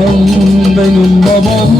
babam benim babam.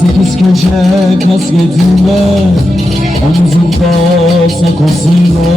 Sekiz köşe kasketinde Omuzunda sakosunda.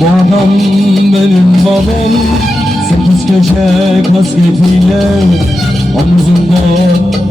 Bu adam benim babam. Sekiz köşe kasketiyle Omuzunda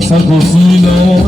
sakosuyla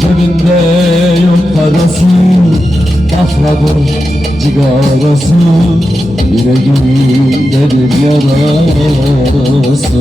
Cebinde yok parası Afradır cigarası Yüreğimde bir yarası.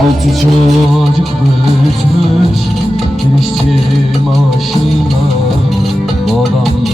Altı çocuk büyütmüş Girişçi maaşına. Bu adam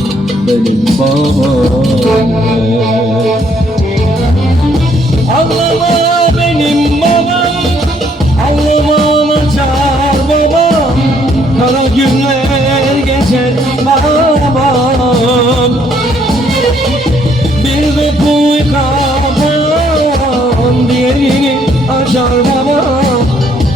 benim babam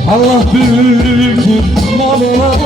Allah büyüktür babam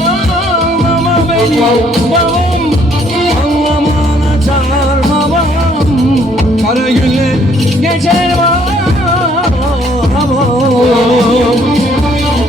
Ağlama benim babam Ağlama naçar babam. Kara günler geçer babam.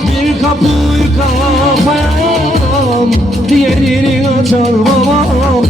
Bir kapıyı kapayam Diğerini açar babam.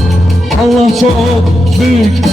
Allah çok büyük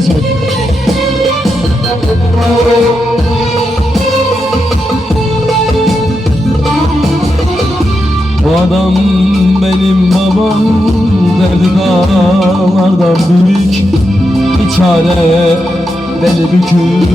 Çek. Bu adam benim babam Derdi dağlardan büyük Bir çare beli bükük.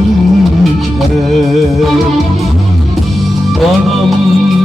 Bu adam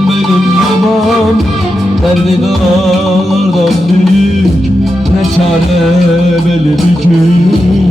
benim babam Derdi dağlardan büyük Ne çare beli bükük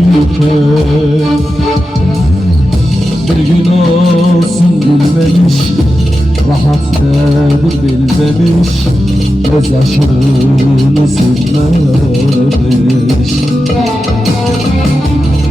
Bir gün olsun bilmemiş Rahat nedir bilmemiş. Gözyaşını silmemiş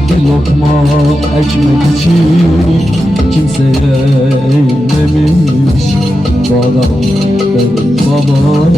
bir lokma ekmek için kimseye inmemiş. Bu adam benim babam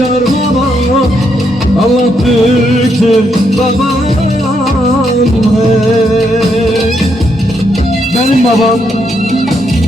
Baba. Allah büyüktür babam Benim babam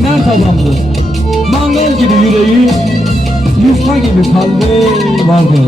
mert adamdı. Mangal gibi yüreği Yufka gibi kalbi vardı.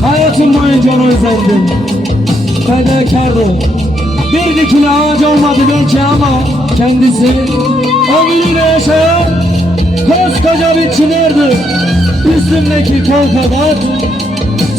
Hayatım boyunca onu özendim. Fedakardı. Bir dikili ağaç olmadı belki ama Kendisi ömrünü yaşayan Koskoca bir çınardı Üstümdeki kol kadar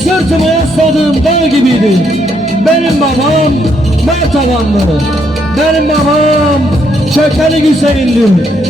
Sırtımı yasladığım dağ gibiydi. Benim babam mert adamdı Benim babam çökeli Hüseyin'di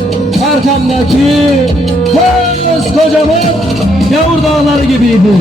Arkamdaki koskocaman Yavur dağları gibiydi.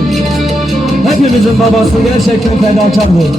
Hepimizin babası gerçekten fedakardı.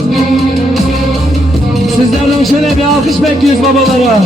Sizlerden şöyle bir alkış bekliyoruz babalara